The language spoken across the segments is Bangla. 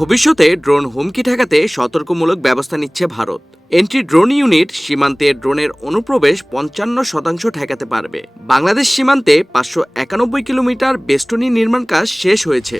ভবিষ্যতে ড্রোন হুমকি ঠেকাতে সতর্কমূলক ব্যবস্থা নিচ্ছে ভারত। এন্ট্রি ড্রোন ইউনিট সীমান্তে ড্রোনের অনুপ্রবেশ পঞ্চান্ন শতাংশ ঠেকাতে পারবে। বাংলাদেশ সীমান্তে পাঁচশো একানব্বই কিলোমিটার বেষ্টনী নির্মাণ কাজ শেষ হয়েছে।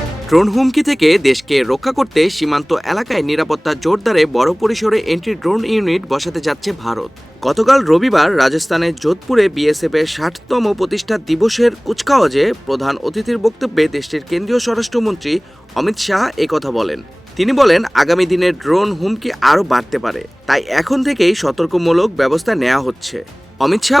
ড্রোন হুমকি থেকে দেশকে রক্ষা করতে সীমান্ত এলাকায় নিরাপত্তা জোরদারে বড় পরিসরে এন্ট্রি ড্রোন ইউনিট বসাতে যাচ্ছে ভারত। গতকাল রবিবার রাজস্থানের যোধপুরে বিএসএফ এর ষাটতম প্রতিষ্ঠা দিবসের কুচকাওয়াজে প্রধান অতিথির বক্তব্যে দেশটির কেন্দ্রীয় স্বরাষ্ট্রমন্ত্রী অমিত শাহ একথা বলেন। তিনি বলেন, আগামী দিনে ড্রোন হুমকি আরও বাড়তে পারে। তাই এখন থেকেই সতর্কমূলক ব্যবস্থা নেওয়া হচ্ছে। অমিত শাহ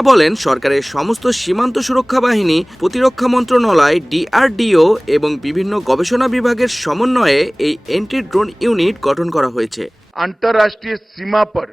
বলেন, সরকারের সমস্ত সীমান্ত সুরক্ষা বাহিনী, প্রতিরক্ষা মন্ত্রণালয়, ডিআরডিও এবং বিভিন্ন গবেষণা বিভাগের সমন্বয়ে এই এন্টি ড্রোন ইউনিট গঠন করা হয়েছে। আন্তরাষ্ট্রীয় সীমা পর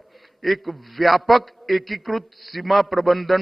এক ব্যাপক একীকৃত সীমা প্রবন্ধন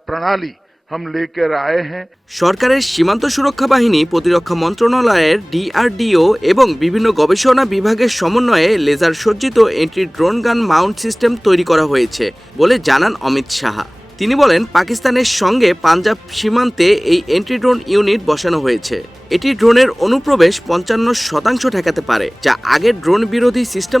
প্রণালী हम लेकर आए हैं সরকারের সীমান্ত সুরক্ষা বাহিনী প্রতিরক্ষা মন্ত্রণালয়ের ডিআরডিও এবং বিভিন্ন গবেষণা বিভাগের সমন্বয়ে লেজার সজ্জিত anti drone gun mount system তৈরি করা হয়েছে বলে জানান অমিত সাহা তিনি বলেন পাকিস্তানের সঙ্গে পাঞ্জাব সীমান্তে এই এন্টি ড্রোন ইউনিট বসানো হয়েছে এটি ড্রোনের অনুপ্রবেশ পঞ্চান্ন শতাংশ ঠেকাতে পারে যা আগের ড্রোন বিরোধী সিস্টেম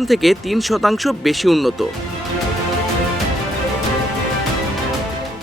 থেকে তিন শতাংশ বেশি উন্নত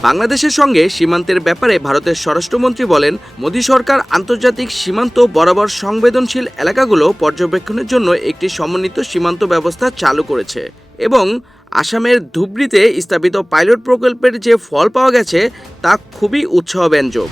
বাংলাদেশের সঙ্গে সীমান্তের ব্যাপারে ভারতের স্বরাষ্ট্রমন্ত্রী বলেন, মোদী সরকার আন্তর্জাতিক সীমান্ত বরাবর সংবেদনশীল এলাকাগুলো পর্যবেক্ষণের জন্য একটি সমন্বিত সীমান্ত ব্যবস্থা চালু করেছে এবং আসামের ধুবড়িতে স্থাপিত পাইলট প্রকল্পের যে ফল পাওয়া গেছে, তা খুবই উৎসাহব্যঞ্জক।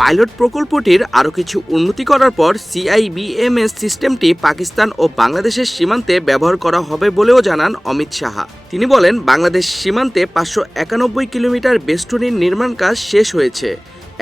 পাইলট প্রকল্পটির আরও কিছু উন্নতি করার পর সিআইবিএমএস সিস্টেমটি পাকিস্তান ও বাংলাদেশের সীমান্তে ব্যবহার করা হবে বলেও জানান অমিত সাহা। তিনি বলেন, বাংলাদেশ সীমান্তে পাঁচশো একানব্বই কিলোমিটার বেষ্টনীর নির্মাণ কাজ শেষ হয়েছে।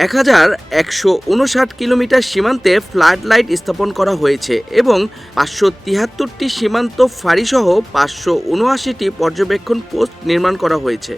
এক হাজার একশো উনষাট কিলোমিটার সীমান্তে ফ্লাড লাইট স্থাপন করা হয়েছে এবং পাঁচশো তিয়াত্তরটি সীমান্ত ফাঁড়িসহ পাঁচশো উনআশিটি পর্যবেক্ষণ পোস্ট নির্মাণ করা হয়েছে।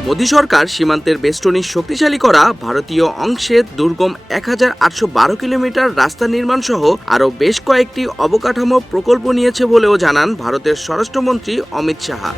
মোদী সরকার সীমান্তের বেষ্টনী শক্তিশালী করা ভারতীয় অংশে দুর্গম এক হাজার আটশো বারো কিলোমিটার রাস্তা নির্মাণ সহ আরও বেশ কয়েকটি অবকাঠামো প্রকল্প নিয়েছে বলেও জানান ভারতের স্বরাষ্ট্রমন্ত্রী অমিত সাহা